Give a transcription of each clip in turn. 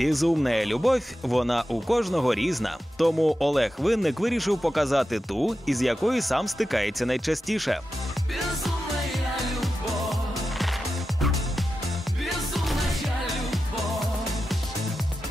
Безумна любов, вона у кожного різна. Тому Олег Винник вирішив показати ту, із якою сам стикається найчастіше.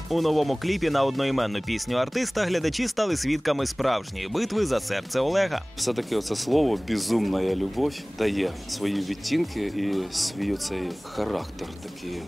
У новому кліпі на одноіменну пісню артиста глядачі стали свідками справжньої битви за серце Олега. Все-таки оце слово безумна любов дає свої відтінки і свій оцей характер такий.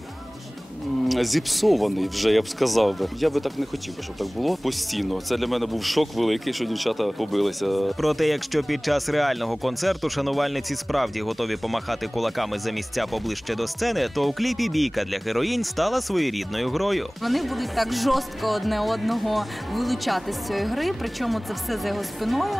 Зіпсований вже, я б сказав би. Я би так не хотів, би, щоб так було постійно. Це для мене був шок великий, що дівчата побилися. Проте, якщо під час реального концерту шанувальниці справді готові помахати кулаками за місця поближче до сцени, то у кліпі бійка для героїнь стала своєрідною грою. Вони будуть так жорстко одне одного вилучати з цієї гри, причому це все за його спиною,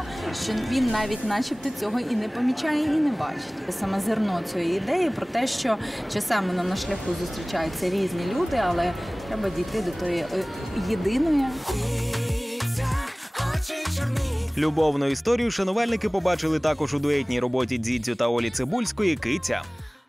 що він навіть, начебто, цього і не помічає, і не бачить. Саме зерно цієї ідеї про те, що часами нам на шляху зустрічаються різні люди, але треба дійти до тої е, єдиної. Любовну історію шанувальники побачили також у дуетній роботі Дзідзю та Олі Цибульської Киця.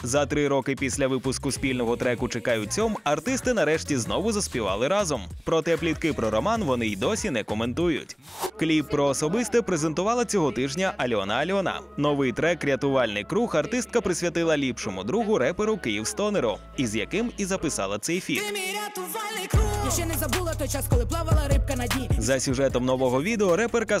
За три роки після випуску спільного треку Чекаю цьом артисти нарешті знову заспівали разом. Проте плітки про роман вони й досі не коментують. Кліп про особисте презентувала цього тижня Альона Альона. Новий трек Рятувальний круг артистка присвятила ліпшому другу реперу Київстонеру, із яким і записала цей фіт. Ти мій рятувальний круг. Я ще не забула той час, коли плавала рибка на дні. За сюжетом нового відео реперка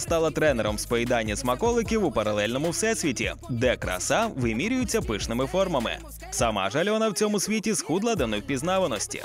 стала тренером з поїдання смаколиків у паралельному всесвіті, де краса вимірюється пишними формами. Сама ж Альона в цьому світі схудла до невпізнаваності.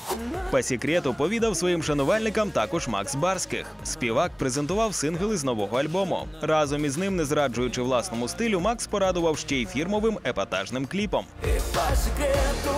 По секрету повідав своїм шанувальникам також Макс Барських. Співак презентував сингл із нового альбому. Разом із ним, не зраджуючи власному стилю, Макс порадував ще й фірмовим епатажним кліпом. И по секрету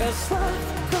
я сладко,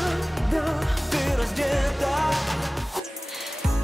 да, ты раздета.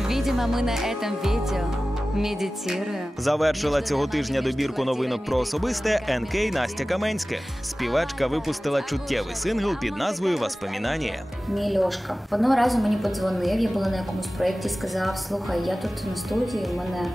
Видимо, мы на этом видео медитируем. Завершила цього тижня добірку новинок про особисте НК Настя Каменське. Співачка випустила чуттєвий сингл під назвою Воспомінання. Мій Льошка. Одного разу мені подзвонив, я була на якомусь проєкті, сказав: слухай, я тут на студії, в мене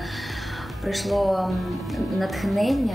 прийшло натхнення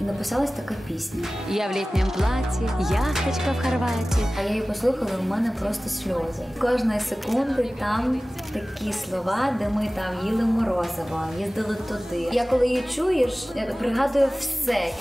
і написалась така пісня. Я в летнем платье, яхточка в Хорватии. А я її послухала, і в мене просто сльози. Кожної секунди там такі слова, де ми там їли морозиво, їздили туди. Я коли її чуєш, я пригадую все.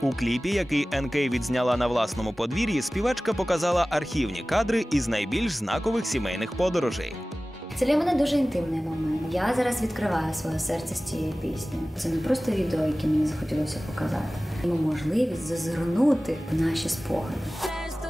У кліпі, який НК відзняла на власному подвір'ї, співачка показала архівні кадри із найбільш знакових сімейних подорожей. Це для мене дуже інтимний момент. Я зараз відкриваю своє серце з цією піснею. Це не просто відео, яке мені захотілося показати. Ну, можливість зазирнути в наші спогади.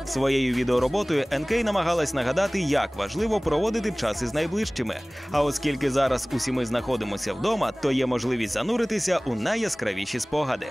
Своєю відеороботою НК намагалась нагадати, як важливо проводити час із найближчими. А оскільки зараз усі ми знаходимося вдома, то є можливість зануритися у найяскравіші спогади.